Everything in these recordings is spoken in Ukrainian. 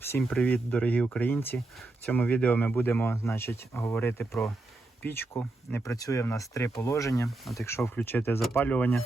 Всім привіт, дорогі українці! В цьому відео ми будемо значить, говорити про пічку. Не працює в нас три положення. От якщо включити запалювання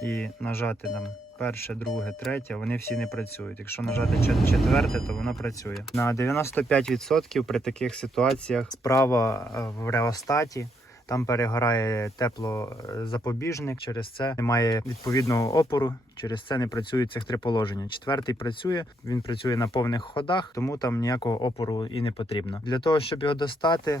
і нажати там перше, друге, третє, вони всі не працюють. Якщо нажати четверте, то воно працює. На 95% при таких ситуаціях справа е, в реостаті. Там перегорає теплозапобіжник, через це немає відповідного опору, через це не працюють цих три положення. Четвертий працює, він працює на повних ходах, тому там ніякого опору і не потрібно. Для того, щоб його достати,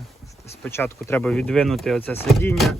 спочатку треба відвинути оце сидіння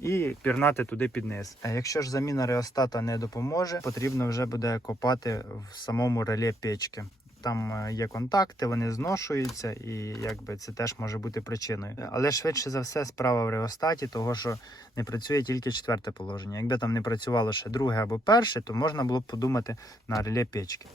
і пірнати туди під низ. А якщо ж заміна реостата не допоможе, потрібно вже буде копати в самому реле печки. Там е, є контакти, вони зношуються, і якби це теж може бути причиною. Але швидше за все справа в реостаті, того що не працює тільки четверте положення. Якби там не працювало ще друге або перше, то можна було б подумати на реле печки.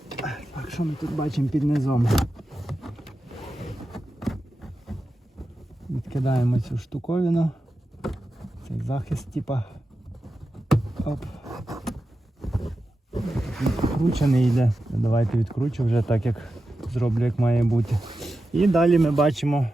Так, що ми тут бачимо під низом? Відкидаємо цю штуковину. Цей захист, типа. Оп. Відкручений йде. Давайте відкручу вже так, як зроблю, як має бути. І далі ми бачимо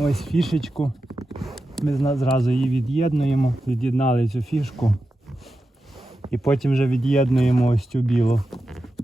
ось фішечку. Ми зразу її від'єднуємо. Від'єднали цю фішку. І потім вже від'єднуємо ось цю білу.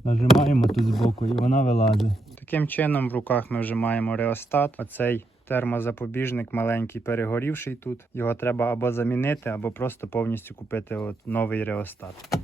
Нажимаємо тут збоку і вона вилазить. Таким чином в руках ми вже маємо реостат. Оцей термозапобіжник маленький перегорівший тут. Його треба або замінити, або просто повністю купити от новий реостат.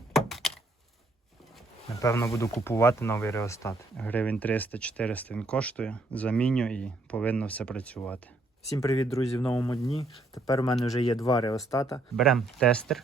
Напевно, буду купувати новий реостат. Гривень 300-400 він коштує. Заміню і повинно все працювати. Всім привіт, друзі, в новому дні. Тепер у мене вже є два реостата. Беремо тестер,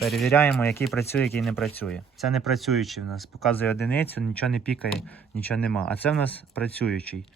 перевіряємо, який працює, який не працює. Це не працюючий в нас. Показує одиницю, нічого не пікає, нічого нема. А це в нас працюючий.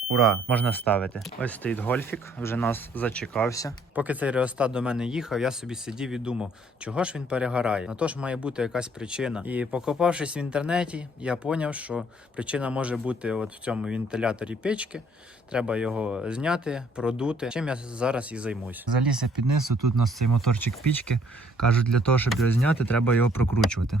Ура, можна ставити. Ось стоїть гольфік, вже нас зачекався. Поки цей реостат до мене їхав, я собі сидів і думав, чого ж він перегорає. На то ж має бути якась причина. І покопавшись в інтернеті, я зрозумів, що причина може бути от в цьому вентиляторі печки. Треба його зняти, продути. Чим я зараз і займусь. Заліз я під низу, тут у нас цей моторчик пічки. Кажуть, для того, щоб його зняти, треба його прокручувати.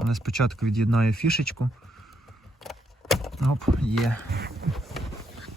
Але спочатку від'єднаю фішечку. Оп, є.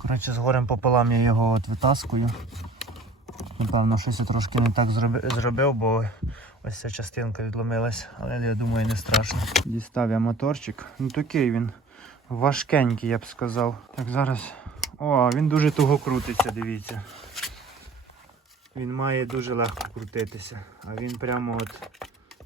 Коротше, з горем пополам я його от витаскую. Напевно, щось я трошки не так зробив, бо ось ця частинка відломилась, але я думаю, не страшно. Дістав я моторчик. Ну такий він важкенький, я б сказав. Так, зараз. О, він дуже туго крутиться, дивіться. Він має дуже легко крутитися, а він прямо от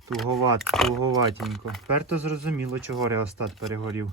туговат, туговатенько. Тепер то зрозуміло, чого реостат перегорів.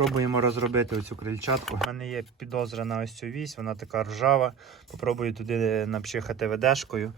Попробуємо розробити оцю крильчатку. У мене є підозра на ось цю вісь, вона така ржава. Попробую туди напчихати ведешкою.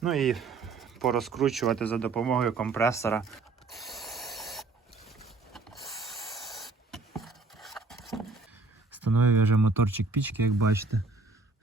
Ну і порозкручувати за допомогою компресора. Встановив вже моторчик пічки, як бачите.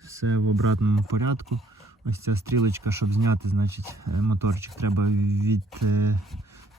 Все в обратному порядку. Ось ця стрілочка, щоб зняти, значить, е, моторчик треба від, е,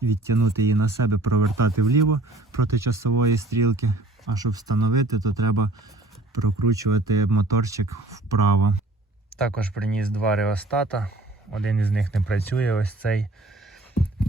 відтягнути її на себе, провертати вліво проти часової стрілки. А щоб встановити, то треба прокручувати моторчик вправо. Також приніс два реостата. Один із них не працює, ось цей.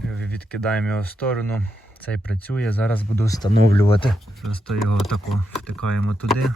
Відкидаємо його в сторону. Цей працює, зараз буду встановлювати. Просто його тако втикаємо туди.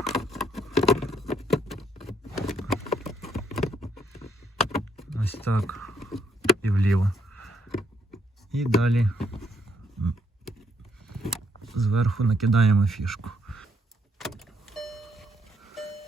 Ось так. І вліво. І далі зверху накидаємо фішку.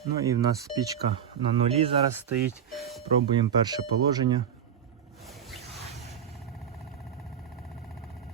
Ну і в нас спічка на нулі зараз стоїть. Пробуємо перше положення.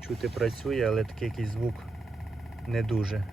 Чути працює, але такий якийсь звук не дуже.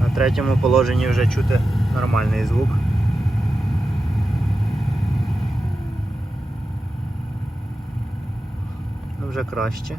На третьому положенні вже чути нормальний звук. Ну, вже краще.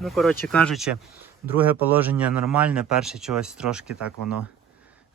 Ну, коротше кажучи, друге положення нормальне, перше чогось трошки так воно.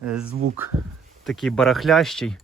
е, Звук такий барахлящий.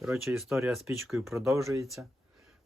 Коротше, історія з пічкою продовжується.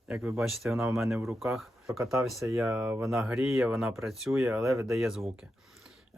Як ви бачите, вона у мене в руках. Прокатався я, вона гріє, вона працює, але видає звуки.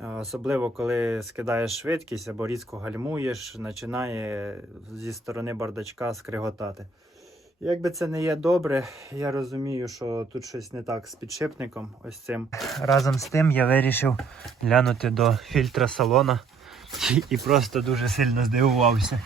Е, Особливо, коли скидаєш швидкість або різко гальмуєш, починає зі сторони бардачка скриготати. Якби це не є добре, я розумію, що тут щось не так з підшипником. Ось цим. Разом з тим я вирішив глянути до фільтра салона і, просто дуже сильно здивувався.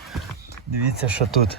Дивіться, що тут.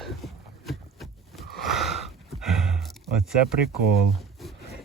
Оце прикол.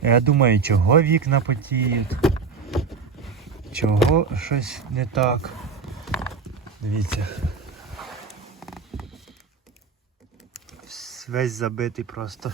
Я думаю, чого вікна потіють. Чого щось не так. Дивіться. Весь забитий просто.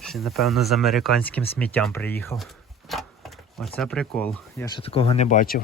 Ще, напевно, з американським сміттям приїхав. Оце прикол. Я ще такого не бачив.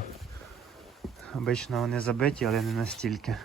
Обично вони забиті, але не настільки.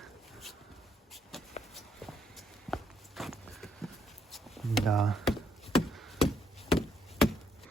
Да.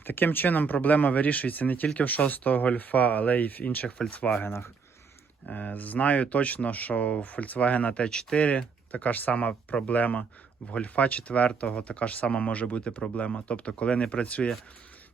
Таким чином проблема вирішується не тільки в 6-го гольфа, але й в інших Volkswagen. Е, Знаю точно, що в Volkswagen T4 така ж сама проблема, в гольфа 4 така ж сама може бути проблема. Тобто, коли не працює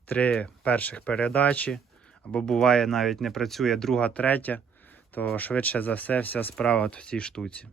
три перших передачі, або буває навіть не працює друга, третя, то швидше за все вся справа в цій штуці.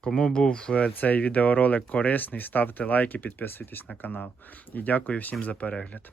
Кому був е, цей відеоролик корисний, ставте лайки, підписуйтесь на канал. І дякую всім за перегляд.